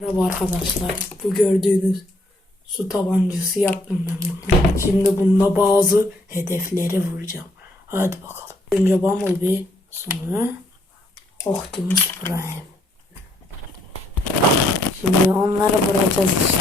Merhaba arkadaşlar. Bu gördüğünüz su tabancası yaptım ben bunu. Şimdi bununla bazı hedefleri vuracağım. Hadi bakalım. Önce Bumblebee sonra Optimus Prime. Şimdi onları vuracağız işte.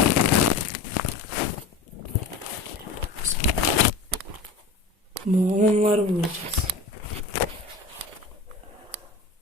Ama onları vuracağız.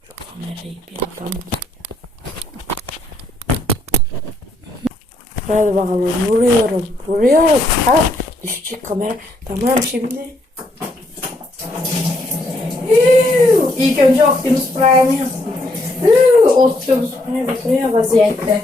Şu kamerayı bir adam Hadi bakalım vuruyorum. Vuruyorum. Ha, düşecek kamera. Tamam şimdi. İlk önce Optimus Prime yaptım. Optimus Prime bitiriyor vaziyette.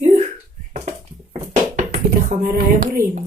Yuh. Bir de kameraya vurayım mı?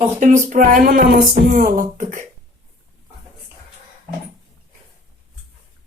Optimus Prime'ın anasını ağlattık.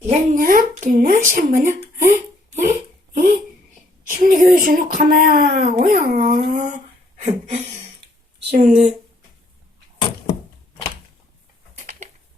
Lan ne yaptın lan sen bana? He? He? He? Şimdi göğsünü kanaya. Uya. Şimdi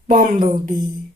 Bumblebee.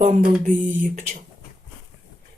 Bumblebee yapacağım.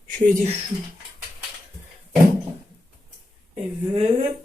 Şöyle şu. Evet.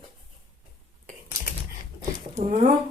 Tamam.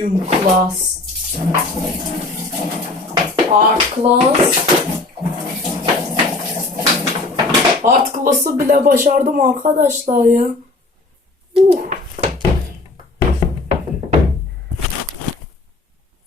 Medium class. Art class. Art class'ı bile başardım arkadaşlar ya. Uh.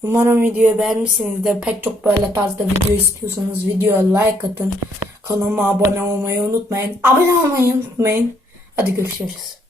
Umarım videoyu beğenmişsinizdir. Pek çok böyle tarzda video istiyorsanız videoya like atın. Kanalıma abone olmayı unutmayın. Abone olmayı unutmayın. Hadi görüşürüz.